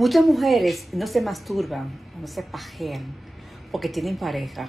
Muchas mujeres no se masturban, no se pajean, porque tienen pareja.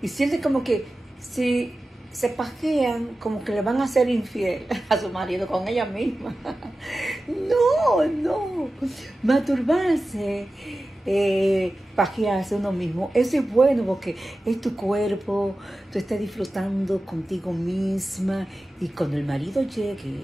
Y sienten como que si se pajean, como que le van a ser infiel a su marido con ella misma. No, no. Masturbarse, eh, pajearse uno mismo, eso es bueno porque es tu cuerpo, tú estás disfrutando contigo misma y cuando el marido llegue,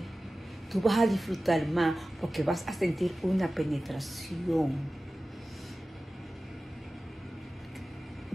tú vas a disfrutar más porque vas a sentir una penetración.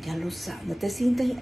Ya lo sabes, no te sientes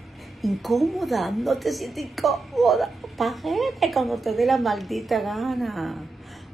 incómoda, no te sientes incómoda, pajete cuando te dé la maldita gana,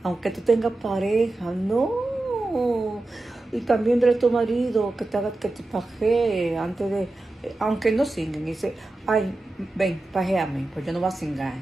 aunque tú tengas pareja, no. Y también de tu marido que te haga que te paje antes de, aunque no singuen, y dice, ay, ven, pajeame, pues yo no voy a singar.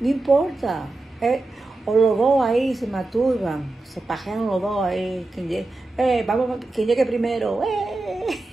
No importa, eh, o los dos ahí se masturban, se pajean los dos ahí, quien llegue, eh, vamos, quien llegue primero, eh